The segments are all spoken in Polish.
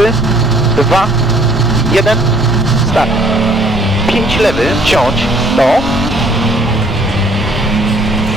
3, 2, 1, start. 5 lewy, ciąć, do.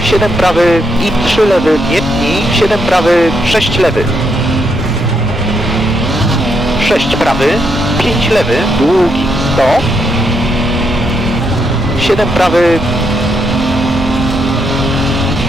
7 prawy i 3 lewy, nie i 7 prawy, 6 lewy. 6 prawy, 5 lewy, długi, 100. 7 prawy,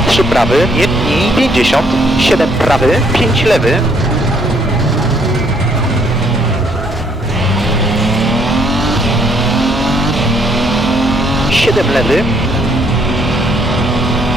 3 prawy, nie i 50. 7 prawy, 5 lewy. Siedem lewy,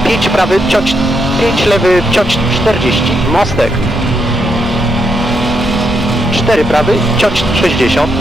5 prawy, ciąć 5 lewy, ciąć 40, mostek. 4 prawy, ciąć 60.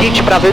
5 prawy.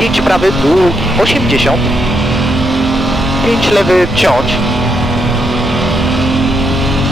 Pięć prawy, długi, 80. 5 lewy, ciąć.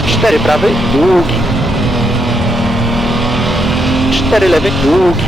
4 prawy, długi. 4 lewy, długi.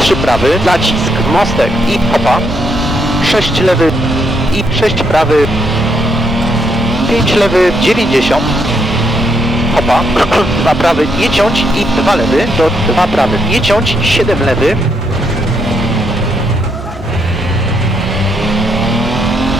3 prawy, nacisk, mostek i hopa. 6 lewy i 6 prawy. 5 lewy, 90. Hopa. 2 prawy, nie ciąć i 2 lewy. Do 2 prawy, nie ciąć, 7 lewy.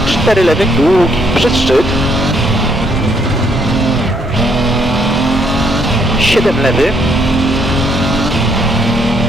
4 lewy, długi, przez szczyt. 7 lewy.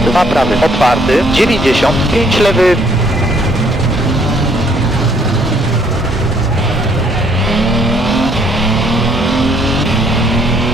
2 prawy, otwarty, 90, 5 lewy.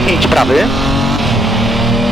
Pięć prawy,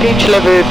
5 lewy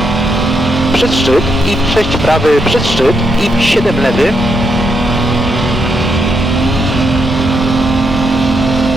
przez szczyt i 6 prawy przez szczyt i 7 lewy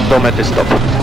do mety stop.